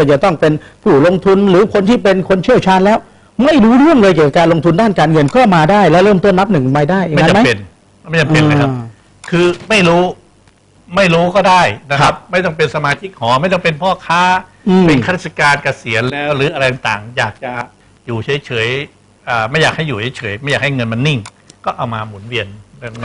เป็นจะต้องเป็นผู้ลงทุนหรือคนที่เป็นคนเชี่ยวชาญแล้ว ไม่รู้เรื่องเลยเกี่ยวกับการลงทุนด้านการเงินก็มาได้ แล้วเริ่มต้นนับหนึ่งไม่ได้อย่างไม่นั้นไหมจำเป็นไม่จำเป็นเลยครับอ่าคือไม่รู้ไม่รู้ก็ได้นะคครัรับบไม่ต้องเป็นสมาชิกหอ ไม่ต้องเป็นพ่อค้าอืมเป็นข้าราชการเกษียณแล้ว หรืออะไรต่างๆอยากจะอยู่เฉยๆอ่าไม่อยากให้อยู่เฉยๆไม่อยากให้เงินมันนิ่ง ก็เอามาหมุนเวียน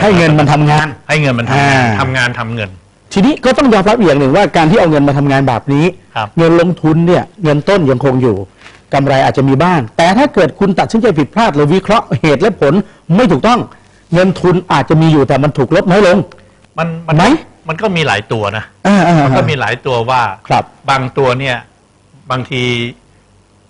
ให้เงินมันทำงาน ให้เงินมันทำงานอ่าทำงานทำเงิน ทีนี้ก็ต้องยอมรับอีกอย่างหนึ่งว่าการที่เอาเงินมาทำงานแบบนี้ ครับ เงินลงทุนเนี่ยเงินต้นยังคงอยู่กำไรอาจจะมีบ้าง แต่ถ้าเกิดคุณตัดสินใจผิดพลาดหรือวิเคราะห์เหตุและผลไม่ถูกต้อง เงินทุนอาจจะมีอยู่แต่มันถูกลดน้อยลง มันมันไหม มันก็มีหลายตัวนะอ่าอ่ามันก็มีหลายตัวว่าครับ บางตัวเนี่ยบางที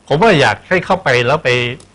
ผมว่าอยากให้เข้าไปแล้วไป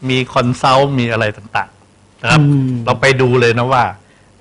มีคอนซัลท์มีอะไรต่าง ๆ นะครับ อืม เราไปดูเลยนะว่า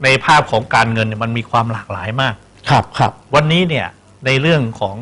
ในภาพของการเงินเนี่ยมันมีความหลากหลายมาก ครับครับวันนี้เนี่ยในเรื่องของ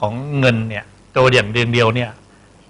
ของเงินเนี่ยตัวอย่างเดียวเดียวเนี่ย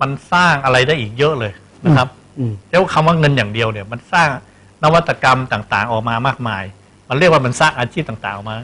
มันสร้างอะไรได้อีกเยอะเลยนะครับอืมแล้วคำว่าเงินอย่างเดียวเนี่ย มันสร้างนวัตกรรมต่างๆ ออกมามากมาย มันเรียกว่ามันสร้างอาชีพต่างๆออกมา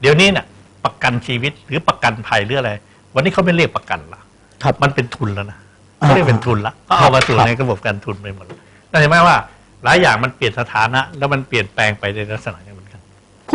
เดี๋ยวนี้เนี่ยประกันชีวิตหรือประกันภัยหรืออะไร วันนี้เขาไม่เรียกประกันละครับ มันเป็นทุนแล้วนะอ่าเขาเรียกเป็นทุนละก็เอามาสู่ครับในระบบการทุนไปหมดแล้วนั่นเห็นไหมว่าหลายอย่างมันเปลี่ยนสถานะ แล้วมันเปลี่ยนแปลงไปในลักษณะนี้เหมือนกัน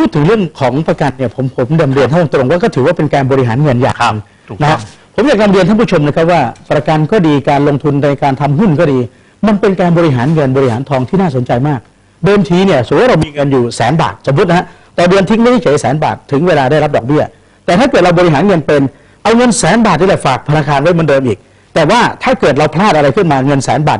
พูดถึงเรื่องของประกันเนี่ยผมผมดำเรียนท่านตรงๆว่าก็ถือว่าเป็นการบริหารเงินอย่างหนึ่งถูกนะต้อฮะงผมอยากนำเรียนท่านผู้ชมนะครับว่าประกันก็ดีการลงทุนในการทำหุ้นก็ดี มันเป็นการบริหารเงินบริหารทองที่น่าสนใจมาก เดิมทีเนี่ยสมมติว่าเรามีเงินอยู่แสนบาทสมมตินะฮะต่อเดือนทิ้งไม่ได้เฉยแสนบาทถึงเวลาได้รับดอกเบี้ย แต่ถ้าเกิดเราบริหารเงินเป็นเอาเงินแสนบาทนี่แหละฝากธนาคารไว้เหมือนเดิมอีก แต่ว่าถ้าเกิดเราพลาดอะไรขึ้นมาเงินแสนบาท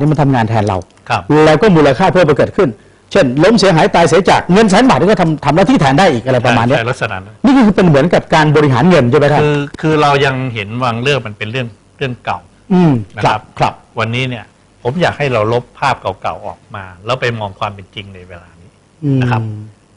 นี่มันทำงานแทนเรา ครับ แล้วก็มูลค่าเพิ่มไปเกิดขึ้น เช่น ล้มเสียหายตายเสียจากเงินแสนบาทนี่ก็ทำทำหน้าที่แทนได้อีกอะไรประมาณเนี้ยใช่ลักษณะนั้นนี่ก็คือเป็นเหมือนกับการบริหารเงินใช่ไหมท่านคือคือเรายังเห็นวางเรื่องมันเป็นเรื่องเรื่องเก่าอืมนะคครัรับบครับวันนี้เนี่ยผมอยากให้เราลบภาพเก่าๆออกมา แล้วไปมองความเป็นจริงในเวลานี้ อืม นะครับ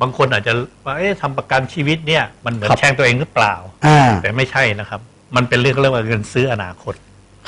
บางคนอาจจะว่าเอ๊ะทำประกันชีวิตเนี่ยมันเหมือนครับ แช่งตัวเองหรือเปล่า อ่าแต่ไม่ใช่นะครับ มันเป็นเรื่องเรียกว่าเงินซื้ออนาคต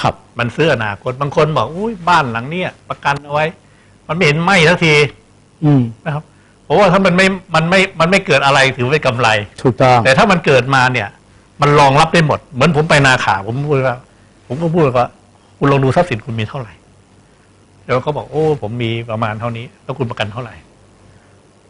ครับ มันซื้ออนาคตบางคนบอกอุ้ยบ้านหลังเนี้ยประกันเอาไว้ มันไม่เห็นไหมทักที อืมนะครับเพราะว่าถ้ามันไม่มันไม่มันไม่เกิดอะไรถือเป็นกำไร ถูกต้องแต่ถ้ามันเกิดมาเนี่ย มันรองรับได้หมด เหมือนผมไปนาขาผมพูดว่าผมก็พูดว่าคุณลองดูทรัพย์สินคุณมีเท่าไหร่แล้วเขาบอกโอ้ ผมมีประมาณเท่านี้ แล้วคุณประกันเท่าไหร่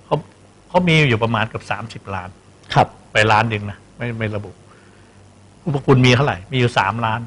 เขาเขามีอยู่ประมาณเกับสามสิบล้าน ครับ ไปล้านหนึ่งนะไม่ไม่ระบุคุณพวกคุณมีเท่าไหร่ มีอยู่สามล้าน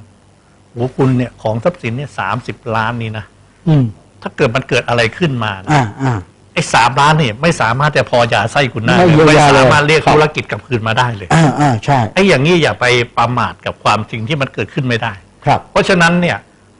โอ้คุณเนี่ยของทรัพย์สินเนี่ยสามสิบล้านนี่นะอืมถ้าเกิดมันเกิดอะไรขึ้นมานะอ่าอ่า ไอ้สามล้านเนี่ยไม่สามารถจะพอยาไส้คุณได้ไม่เลยเยียวยาไม่สามารถเลยเรียกครับธุรกิจกลับคืนมาได้เลยอ่าอ่าใช่ไอ้อย่างนี้อย่าไปประมาทกับความจริงที่มันเกิดขึ้นไม่ได้ ครับ เพราะฉะนั้นเนี่ย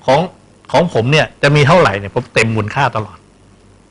ของของผมเนี่ยจะมีเท่าไหร่เนี่ยผมเต็มมูลค่าตลอด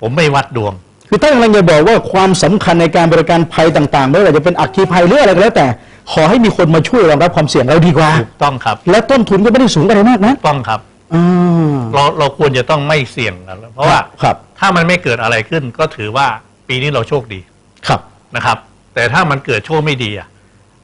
ผมไม่วัดดวง คือท่านกำลังจะบอกว่าความสำคัญในการบริการภัยต่างๆไม่ว่าจะเป็นอัคคีภัยหรืออะไรก็แล้วแต่ ขอให้มีคนมาช่วยรองรับความเสี่ยงเราดีกว่า ถูกต้องครับ และต้นทุนก็ไม่ได้สูงอะไรมากนะ ถูกต้องครับ อ่าเราเราควรจะต้องไม่เสี่ยงกันแล้วเพราะว่าครับถ้ามันไม่เกิดอะไรขึ้นก็ถือว่าปีนี้เราโชคดีครับนะครับ แต่ถ้ามันเกิดโชคไม่ดีอะ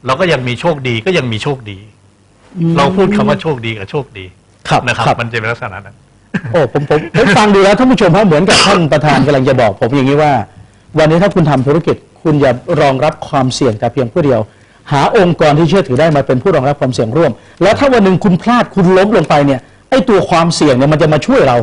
เราก็ยังมีโชคดีก็ยังมีโชคดี เราพูดคำว่าโชคดีกับโชคดีครับนะครับครับ มันจะเป็นลักษณะนั้น โอ้ผมผมผมฟังดูแล้วท่านผู้ชมครับเหมือนกับท่านประธานกำลังจะบอก ผมอย่างนี้ว่า วันนี้ถ้าคุณทำธุรกิจ คุณอย่ารองรับความเสี่ยงแต่เพียงผู้เดียว หาองค์กรที่เชื่อถือได้มาเป็นผู้รองรับความเสี่ยงร่วม แล้วถ้าวันหนึ่งคุณพลาดคุณล้มลงไปเนี่ย ไอ้ตัวความเสี่ยงเนี่ยมันจะมาช่วยเรา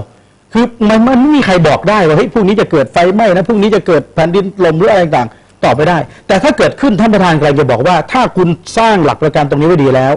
คือมันมันไม่มีใครบอกได้ว่าเฮ้ยพรุ่งนี้จะเกิดไฟไหม้นะพรุ่งนี้จะเกิดแผ่นดินลมหรืออะไรต่างๆตอบไม่ได้ แต่ถ้าเกิดขึ้นท่านประธานกำลังจะบอกว่า ถ้าคุณสร้างหลักประกันตรงนี้ไว้ดีแล้ว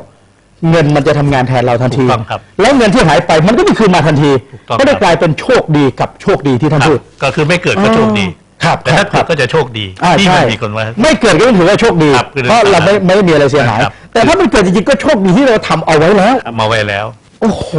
เงินมันจะทำงานแทนเราทันที ถูกต้องครับแล้วเงินที่หายไปมันก็ไม่คืนมาทันที ถูกต้องก็ได้ครับกลายเป็นโชคดีกับโชคดีที่ท่านครับพูด ก็คือไม่เกิดก็โชคดีครับแต่ถ้าครัเกิบ ดก็จะโชคดีอ่าที่ใช่มันมีคนว่า ไม่เกิดก็ต้องถือว่าโชคดี ครับคือเพราะเราไม่ไม่ได้มีอะไรเสียหาย ครับ แต่ถ้ามันเกิดจริงๆก็โชคดีที่เราทำเอาไว้แล้วทำมาไว้แล้ว โอ้โห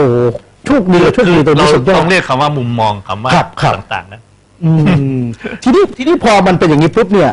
โชคดีกับโชคดีตัวเรานี้สุดยอต้ดองเรียกคำว่ามุมมองคำว่าครับครับ ต่างๆนะ อืมทีนี้ทีนี้พอมันเป็นอย่างนี้ปุ๊บเนี่ย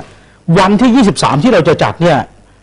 วันที่ 23 ที่เราจะจัดเนี่ย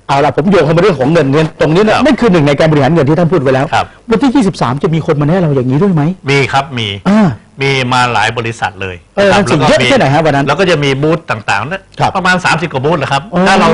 เอาละผมโยงเข้ามาเรื่องของเงินเงินตรงนี้นะครับนั่นคือหนึ่งในการบริหารเงินที่ท่านพูดไว้แล้ว ครับ วันที่ 23 จะมีคนมาแนะเราอย่างนี้ด้วยไหมมีครับมี อ่า มีมาหลายบริษัทเลยเออนะครับจริงแล้วก็เยอะแค่ไหนฮะวันนั้นแล้วก็จะมีบูธต่างๆนะครับประมาณ 30 กว่าบูธแหละครับ อ๋อถ้าเรา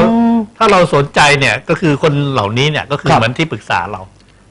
ถ้าเราสนใจเนี่ยก็คือคนเหล่านี้เนี่ยก็คือครับ เหมือนที่ปรึกษาเรา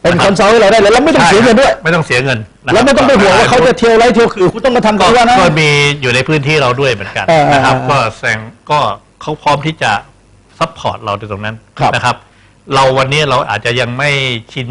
เป็นนะครัอนซัลท์ให้เราได้เลยแล้วไม่ต้องเสียเงินด้วย ไม่ต้องเสียเงินนะคแล้รับวไม่ต้องไปห่วงว่าเขาจะเที่ยวไล่เที่ยวคือคุณต้องมาทำก็ตัวนะ ก็มีอยู่ในพื้นที่เราด้วยเหมือนกันเออเออนะครับ เออก็แสดงก็เขาพร้อมที่จะซัพพอร์ตเราในตรงนั้นครับ นะครับ เราวันนี้เราอาจจะยังไม่ชิน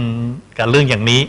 กับเรื่องอย่างนี้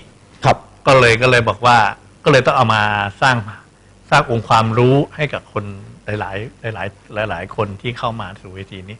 ครับ ก็เลยก็เลยบอกว่าก็เลยต้องเอามาสร้างสร้างองค์ความรู้ให้กับคนหลาย ๆ หลาย ๆ หลาย ๆ คนที่เข้ามาสู่เวทีนี้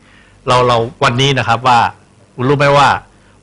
เราเราวันนี้นะครับว่าคุณรู้ไหมว่า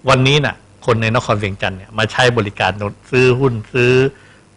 วันนี้น่ะ คนในนครเวียงจันทร์เนี่ยมาใช้บริการซื้อหุ้นซื้อ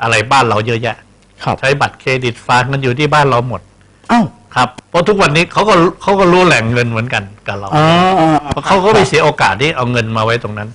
อะไรบ้านเราเยอะแยะครับใช้บัตรเครดิตฝากเงินอยู่ที่บ้านเราหมดเอ้าครับเพราะทุกวันนี้เขาก็เขาก็รู้แหล่งเงินเหมือนกันกับเราอ๋ออ๋อเพราะเขาก็ไม่เสียโอกาสที่เอาเงินมาไว้ตรงนั้น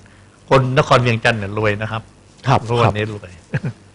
คนนครเวียงจันทร์เนี่ยรวยนะครับ ครับทุกควัรันบนี้รวย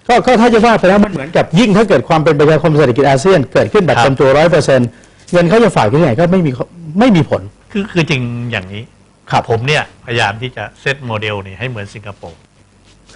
ก็ก็ถ้าจะว่าไปแล้วมันเหมือนกับยิ่งถ้าเกิดความเป็นประชาคมเศรษฐกิจอาเซียน เกิดขึ้นแบบครับเต็มตัวร้อยเปอร์เซ็นต์เงินเขาจะฝากที่ไหนก็ไม่มีไม่มีผล คือคือจริงอย่างนี้ ครับ ผมเนี่ยพยายามที่จะเซตโมเดลนี่ให้เหมือนสิงคโปร์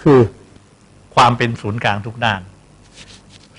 คือความเป็นศูนย์กลางทุกด้าน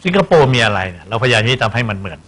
สิงคโปร์มีอะไรเนี่ยเราพยายามที่จะทำให้มันเหมือน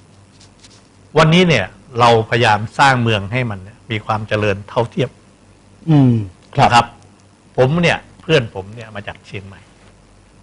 วันนี้เนี่ย เราพยายามสร้างเมืองให้มันเนี่ยมีความเจริญเท่าเทียมอืม ครับ นะครับ ผมเนี่ย เพื่อนผมเนี่ยมาจากเชียงใหม่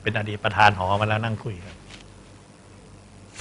เป็นอดีตประธานหอมาแล้วนั่งคุยกัน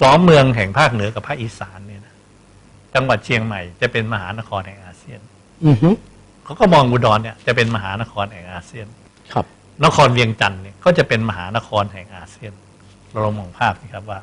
สองเมืองแห่งภาคเหนือกับภาคอีสานเนี่ยนะจังหวัดเชียงใหม่จะเป็นมหานครแห่งอาเซียน อือฮึ เขาก็มองอุดรเนี่ยจะเป็นมหานครแห่งอาเซียน ครับ นครเวียงจันทร์เนี่ยก็จะเป็นมหานครแห่งอาเซียน เราลองมองภาพนะครับว่า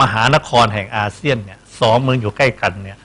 มหานครแห่งอาเซียนเนี่ยสองเมืองอยู่ใกล้กันเนี่ย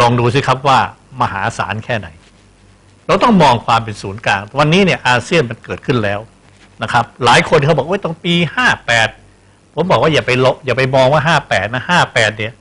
ลองดูสิครับว่ามหาศาลแค่ไหน เราต้องมองความเป็นศูนย์กลาง วันนี้เนี่ยอาเซียนมันเกิดขึ้นแล้วนะครับ หลายคนเขาบอกว่าต้องปีห้าแปดผมบอกว่าอย่าไปลบอย่าไปมองว่าห้าแปดนะห้าแปดเนี่ย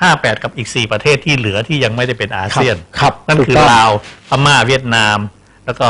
ห้าแปดกับอีกสี่ประเทศที่เหลือที่ยังไม่ได้เป็นอาเซียนครับนั่นถูกคือต้องลาวพม่าเวียดนาม แล้วก็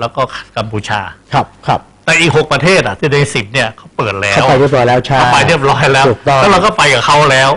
แล้วก็กัมพูชาครับครับแต่อีกหกประเทศอะที่ในสิบเนี่ยเขาเปิดแล้วเข้าไปเรียบร้อยแล้วใช่เข้าไปเรียบร้อยแล้วถูกต้องแล้วเราก็ไปกับเขาแล้ว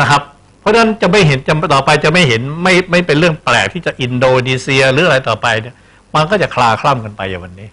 นะครับ เพราะฉะนั้นจะไม่เห็นจะต่อไปจะไม่เห็นไม่ไม่เป็นเรื่องแปลกที่จะอินโดนีเซียหรืออะไรต่อไปเนี่ยมันก็จะคลาคล่ำกันไปอย่างวันนี้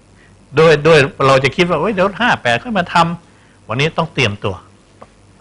ด้วยด้วยเราจะคิดว่าเฮ้ยเดี๋ยวห้าแปดขึ้นมาทำวันนี้ต้องเตรียมตัว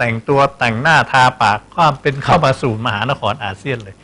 แต่งตัวแต่งหน้าทาปากความเป็นเข้ามาสู่มหานครอาเซียนเลย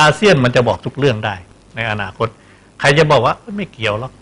อาเซียนมันจะบอกทุกเรื่องได้ ในอนาคต ใครจะบอกว่าเอ้ยไม่เกี่ยวหรอก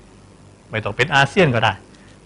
ไม่ต้องเป็นอาเซียนก็ได้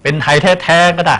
เป็นไทยแท้ๆก็ได้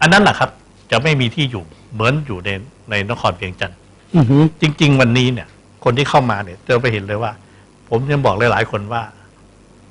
อันนั้นแหละครับ จะไม่มีที่อยู่เหมือนอยู่ในในนครเวียงจันทร์อือฮึจริง ๆ วันนี้เนี่ย คนที่เข้ามาเนี่ยจะไปเห็นเลยว่า ผมยังบอกหลายๆคนว่า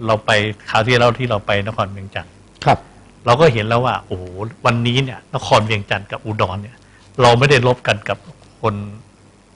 เราไปคราวที่เราที่เราไปนครเวียงจันทร์ครับ เราก็เห็นแล้วว่า โอ้โหวันนี้เนี่ย นครเวียงจันทร์กับอุดรเนี่ย เราไม่ได้ลบกันกับคน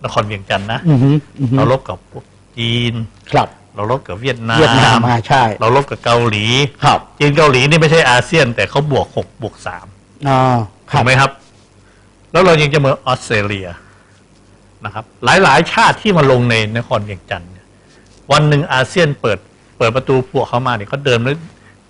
นครเวียงจันทร์นะอือฮึอือฮึเราลบกับพวกจีน ครับเราลบกับเวียดนามเวียดนามมาใช่เราลบกับเกาหลีครับจีนเกาหลีนี่ไม่ใช่อาเซียน แต่เขาบวกหกบวกสามอ๋อครัถูบกไหมครับ แล้วเรายังจะมาออสเตรเลียนะครับ หลายๆ ชาติที่มาลงในนครเวียงจันทร์เนี่ยวันหนึ่งอาเซียนเปิด เปิดประตูพวกเขามาเนี่ยเขาเดินแล้ว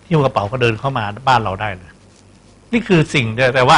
ที่กระเป๋าเขาเดินเข้ามาบ้านเราได้เลยนี่คือสิ่งเดียวแต่ว่า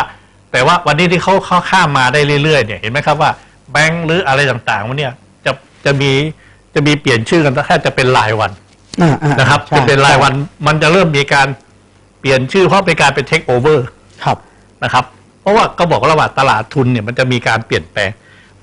แต่ว่าวันนี้ที่เขาเขาข้ามมาได้เรื่อยๆเนี่ยเห็นไหมครับว่าแบงค์หรืออะไรต่างๆวันเนี่ยจะจะมีจะมีเปลี่ยนชื่อกันแทบจะเป็นรายวันอ่าอ่านะครับใช่จะเป็นรายวันมันจะเริ่มมีการเปลี่ยนชื่อเพราะเป็นการเป็นเทคโอเวอร์ครับ นะครับ เพราะว่าก็บอกว่าระหว่างตลาดทุนเนี่ยมันจะมีการเปลี่ยนแปลง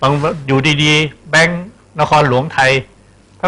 บางอยู่ดีๆ แบงก์นครหลวงไทย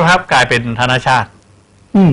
ครับกลายเป็นธนาชาติ อืม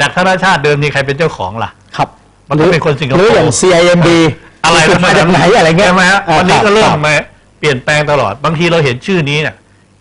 จากธนาชาติเดิมมีใครเป็นเจ้าของล่ะ ครับมันก็เป็นคนสิงคโปร์หรืออย่าง CIMB อะไรมาจากไหนอะไรเงี้ยใช่ไหมฮะอ่าวันนี้ก็คบเริ่คมบมาเปลี่ยนแปลงตลอด บางทีเราเห็นชื่อนี้เนี่ย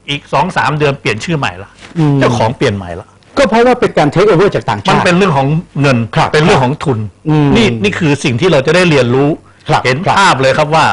อีกสองสามเดือนเปลี่ยนชื่อใหม่ละอืม เจ้าของเปลี่ยนใหม่ละก็เพราะว่าเป็นการเทคโอเวอร์จากต่างมันชาติ เป็นเรื่องของเงินครับเป็นเรื่องของทุนอืมนี่นี่คือสิ่งที่เราจะได้เรียนรู้ครับเห็นครับ ภาพเลยครับว่า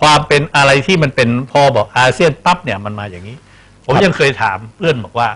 ความเป็นอะไรที่มันเป็นพอบอกอาเซียนปั๊บเนี่ยมันมาอย่างนี้ ผมยังเคยถามเพื่อนบอกว่า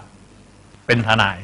เป็นทนาย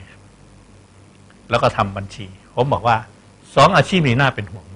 แล้วก็ทำบัญชี ผมบอกว่าสองอาชีพนี้น่าเป็นห่วงมาก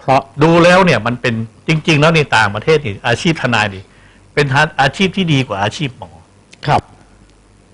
เพราะดูแล้วเนี่ยมันเป็นจริง ๆ แล้วในต่างประเทศนี่อาชีพทนายนี่เป็นอาชีพที่ดีกว่าอาชีพหมอ ครับ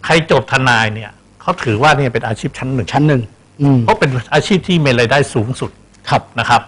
ใครจบทนายเนี่ยเขาถือว่าเนี่ยเป็นอาชีพชั้นหนึ่งชั้นหนึ่งอืมเพราะเป็นอาชีพที่มีรายได้สูงสุดครับ นะครับ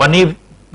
วันนี้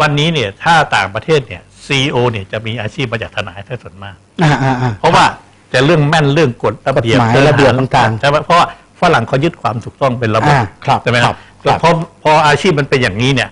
วันนี้เนี่ยถ้าต่างประเทศเนี่ยซีอเนี่ยจะมีอาชีพมาจากทนายถ้าส่วนมาก อ่าอ่าอ่า เพราะว่าจะเรื่องแม่นเรื่องกฎระเบียบกฎหมายระเบียบต่างๆใช่ไหมเพราะว่าฝรั่งเขายึดความถูกต้องเป็นระบบอ่าครับใช่ไหมครับแล้วครับพอพออาชีพมันเป็นอย่างนี้เนี่ย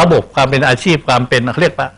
ระบบความเป็นอาชีพความเป็นเขาเรียกว่า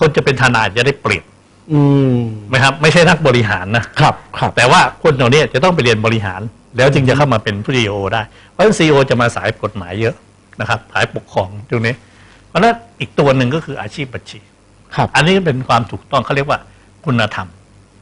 คนจะเป็นทนายจะได้เปรียบอืมไหมครับ ไม่ใช่นักบริหารนะครับครับแต่ว่าคนเหล่านี้จะต้องไปเรียนบริหาร แล้วจึงจะเข้ามาเป็นผู้ซีโอได้ เพราะฉะนั้นซีอจะมาสายกฎหมายเยอะนะครับสายปกครองตรงนี้ เพราะฉะนั้นอีกตัวหนึ่งก็คืออาชีพบัญชี ครับ อันนี้เป็นความถูกต้องเขาเรียกว่าคุณธรรม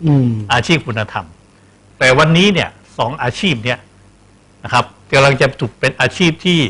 อืมอาชีพคุณธรรม แต่วันนี้เนี่ยสองอาชีพเนี่ยนะครับกำลังจะถูกเป็นอาชีพที่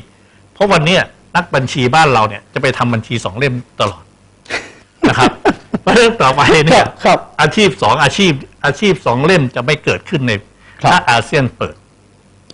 เพราะวันเนี้ย นักบัญชีบ้านเราเนี่ยจะไปทำบัญชีสองเล่มตลอดนะครับเพราะเรื่องต่อไปคเนี่รัยบครับอาชีพสองอาชีพ อาชีพสองเล่มจะไม่เกิดขึ้นในครับถ้าอาเซียนเปิด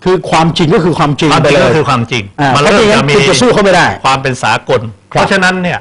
คือความจริงก็คือความจริงความไปจริงเลก็ยคือความจริงอ่ามันเพราะเริ่ไม่มงั้จะนมีคุณจะสู้เขาไม่ได้ ความเป็นสากลครับเพราะฉะนั้นเนี่ย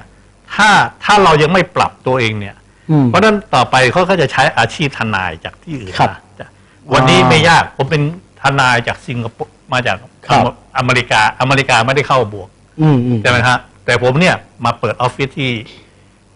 ถ้าถ้าเรายังไม่ปรับตัวเองเนี่ยอืมเพราะฉะนั้นต่อไปเขาก็จะใช้อาชีพทนายจากที่อื่นครับมาจะวันนี้อ่าไม่ยากผมเป็นทนายจากสิงคโปร์มาจากครับอเมริกาอเมริกาไม่ได้เข้าบวก อืมอืมใช่ไหมฮะแต่ผมเนี่ยมาเปิดออฟฟิศที่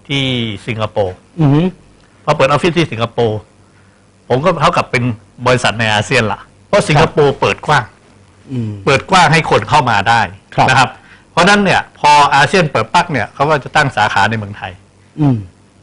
ที่สิงคโปร์อืมพอเปิดออฟฟิศที่สิงคโปร์ผมก็เท่ากับเป็นบริษัทในอาเซียนละเพราะสิงคโปร์เปิดกว้าง อืม เปิดกว้างให้คนเข้ามาได้ครับ นะครับ เพราะฉะนั้นเนี่ย พออาเซียนเปิดปักเนี่ยเขาก็จะตั้งสาขาในเมืองไทย อืม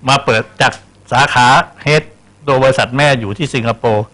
มาเปิดจากสาขาเฮดโดยบริษัทแม่อยู่ที่สิงคโปร์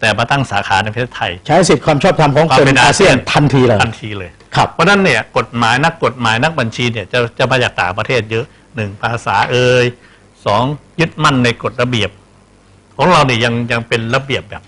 แต่มาตั้งสาขาในประเทศไทย ใช้สิทธิความชอบธรรมของความคนเป็นอาเซียนอาเซียนทันทีเลย ทันทีเลย ครับ เพราะฉะนั้นเนี่ยกฎหมายนักกฎหมายนักบัญชีเนี่ยจะจะมาจากต่างประเทศเยอะหนึ่งภาษาเอ่ยสองยึดมั่นในกฎระเบียบ ของเราเนี่ยยังยังเป็นระเบียบแบบ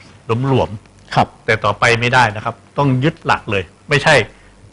หลวมๆครับแต่ต่อไปไม่ได้นะครับ ต้องยึดหลักเลย ไม่ใช่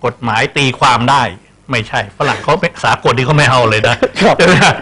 กฎหมายตีความได้ ไม่ใช่ฝรั่งเขาไม่สากลที่เขาไม่เอาเลยนะครับใช่ไหมฮะ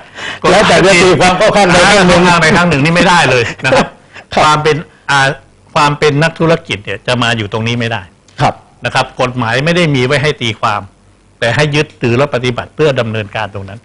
แล้วแต่จะตีความเข้าข้างใดข้างหนึ่งเข้ข้างใดข้างหนึ่งนี่ไม่ได้เลยนะครับ ครับ ความเป็นอา ความเป็นนักธุรกิจเนี่ยจะมาอยู่ตรงนี้ไม่ได้ครับ นะครับ กฎหมายไม่ได้มีไว้ให้ตีความ แต่ให้ยึดถือและปฏิบัติเพื่อดำเนินการตรงนั้น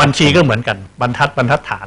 บัญชีก็เหมือนกันบรรทัดบรรทัดฐาน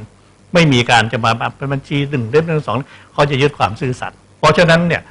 ไม่มีการจะมาเป็นบัญชีหนึ่งเล่มหนึ่งสองเขาจะยึดความซื่อสัตย์เพราะฉะนั้นเนี่ย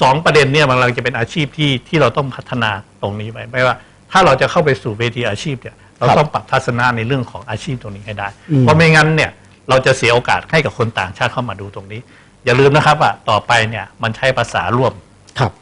สองประเด็นเนี่ยมันกำลังจะเป็นอาชีพที่ที่เราต้องพัฒนาตรงนี้ไปไม่ว่า ถ้าเราจะเข้าไปสู่เวทีอาชีพเนี่ยเราครับต้องปรับทัศนะในเรื่องของอาชีพตรงนี้ให้ได้ อืม เพราะไม่งั้นเนี่ยเราจะเสียโอกาสให้กับคนต่างชาติเข้ามาดูตรงนี้ อย่าลืมนะครับว่าต่อไปเนี่ยมันใช้ภาษาร่วม ครับ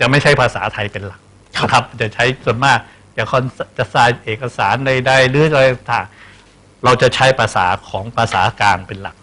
จะไม่ใช่ภาษาไทยเป็นหลักครับนะครับ จะใช้ส่วนมากจะคอนจะทรายเอกสารใดๆหรืออะไรต่างๆเราจะใช้ภาษาของภาษากลางเป็นหลัก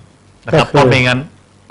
นะครับก็คือ เพราะไม่งั้น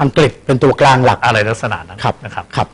อังกฤษเป็นตัวกลางหลัก อะไรลักษณะนั้นครับนะครับ ครับ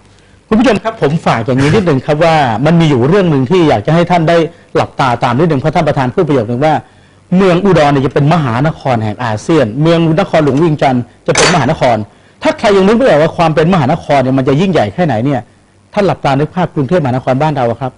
คุณผู้ชมครับผมฝากอย่างนี้นิดหนึ่งครับว่ามันมีอยู่เรื่องหนึ่งที่อยากจะให้ท่านได้หลับตาตามนิดหนึ่งเพราะท่านประธานพูดประโยคหนึ่งว่า เมืองอุดรเนี่ยจะเป็นมหานครแห่งอาเซียน เมืองนครหลวงเวิงจันทร์จะเป็นมหานคร ถ้าใครยังนึกไม่ออกว่าความเป็นมหานครเนี่ยมันจะยิ่งใหญ่แค่ไหนเนี่ยท่านหลับตานึกภาพกรุงเทพมหานครบ้านเราอะครับ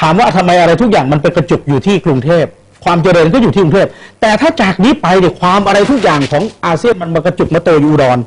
ถามว่าทำไมอะไรทุกอย่างมันเป็นกระจุกอยู่ที่กรุงเทพความเจริญก็อยู่ที่กรุงเทพแต่ถ้าจากนี้ไปเนี่ยความอะไรทุกอย่างของอาเซียนมันมากระจุกมาเตยอยู่อุดร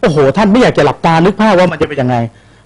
โอ้โห ท่านไม่อยากจะหลับตานึกภาพว่ามันจะเป็นยังไง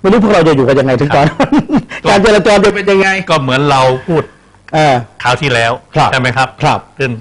ไม่รู้พวกเราจะอยู่กันยังไงถึงตอนนั้นการจราจรจะเป็นยังไง ก็เหมือนเราพูดเออคราวที่แล้วครับใช่ไหมครับครับเรื่อง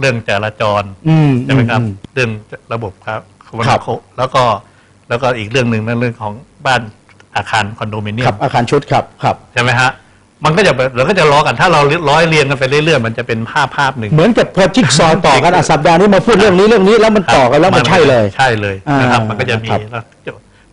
เรื่องจราจรอืมใช่ไหมครับอืเรื่องระบบครับคมครันาบคมแล้วก็ แล้วก็อีกเรื่องหนึ่งนั่นเรื่องของบ้านอาคารคอนโดมิเนียครัมบอาคารชุดครับครับ ใช่ไหมฮะมันก็จะแบบเราก็จะล้อกันถ้าเราร้อยเรียงกันไปเรื่อยๆมันจะเป็นภาพภาพหนึ่ง เหมือนกับพอจิ๊กซอว์ต่อกันอะสัปดาห์นี้มาพูดเรื่องนี้เรื่องนี้แล้วมันต่อกันแล้วมันใช่เลย ใช่เลยนะครับ อ่ามัมันก็จะมีครับ แล้ว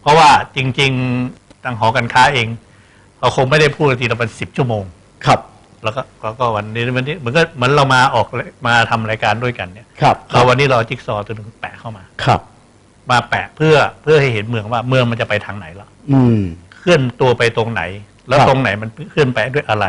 เพราะว่าจริงๆทางหอการค้าเองเราคงไม่ได้พูดทีละเป็นสิบชั่วโมง ครับแล้วก็ก็ก็วันนี้วันนี้เหมือนก็เหมือนเรามาออกมาทำรายการด้วยกันเนี่ยครับคเรารับวันนี้เราเอาจิ๊กซอว์ตัวหนึ่งแปะเข้ามา ครับ มาแปะเพื่อเพื่อให้เห็นเมืองว่าเมืองมันจะไปทางไหนละอืม เคลื่อนตัวไปตรงไหน แล้วครับ ตรงไหนมันเคลื่อนไปด้วยอะไร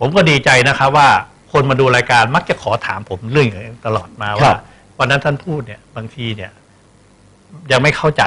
ผมก็ดีใจนะครับว่าคนมาดูรายการมักจะขอถามผมเรื่องอย่างนี้ตลอดมาว่า วันนั้นท่านพูดเนี่ยบางทีเนี่ย ยังไม่เข้าใจ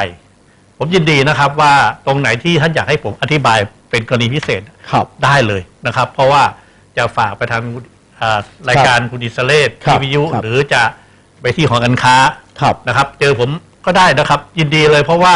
ผมยินดีนะครับ ว่าตรงไหนที่ท่านอยากให้ผมอธิบายเป็นกรณีพิเศษ ครับ ได้เลยนะครับ เพราะว่าจะฝากไปทางอ่ารายการคุณอิสระเลศครับวิทยุครับ หรือจะไปที่หอการค้าครับ นะครับ เจอผม ก็ได้นะครับ ยินดีเลยเพราะว่า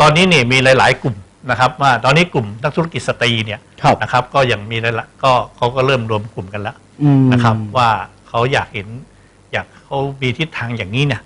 ตอนนี้เนี่ยมีหลาย ๆ กลุ่มนะครับว่าตอนนี้กลุ่มนักธุรกิจสตรีเนี่ยครับนะครับ ก็ยังมีหลายๆก็เขาก็เริ่มรวมกลุ่มกันแล้วอืม นะครับว่าเขาอยากเห็น อยากเขามีทิศทางอย่างนี้เนี่ย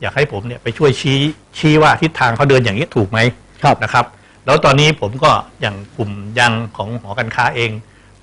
อยากให้ผมเนี่ยไปช่วยชี้ชี้ว่าทิศทางเขาเดินอย่างนี้ถูกไหม ครับ นะครับแล้วตอนนี้ผมก็อย่างกลุ่มยังของหอการค้าเอง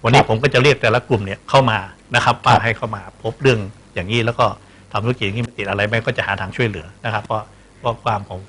วันนี้ครับผมก็จะเรียกแต่ละกลุ่มเนี่ยเข้ามานะครับครัมาบให้เข้ามาพบเรื่องอย่างนี้แล้วก็ทำธุรกิจอย่างนี้มันติดอะไรไหมก็จะหาทางช่วยเหลือนะครับเพราะ เพราะความของ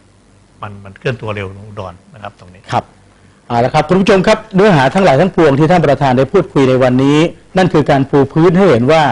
มันมันเคลื่อนตัวเร็วองอุดรนะครับตรงนี้ ครับเอาละครับคุณผู้ชมครับเนื้อหาทั้งหลายทั้งปวงที่ท่านประธานได้พูดคุยในวันนี้ นั่นคือการปูพื้นให้เห็นว่า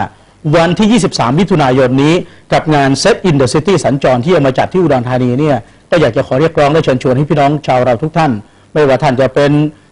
วันที่ 23 มิถุนายนนี้ กับงาน Set in the City สัญจรที่จะมาจัดที่อุดรธานีเนี่ยก็อยากจะขอเรียกร้องและเชิญชวนให้พี่น้องชาวเราทุกท่าน ไม่ว่าท่านจะเป็น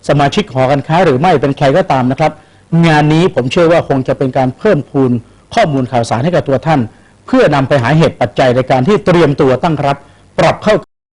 สมาชิกหอการค้าหรือไม่เป็นใครก็ตามนะครับ งานนี้ผมเชื่อว่าคงจะเป็นการเพิ่มพูนข้อมูลข่าวสารให้กับตัวท่าน เพื่อนำไปหาเหตุปัจจัยในการที่เตรียมตัวตั้งรับ ปรับเข้า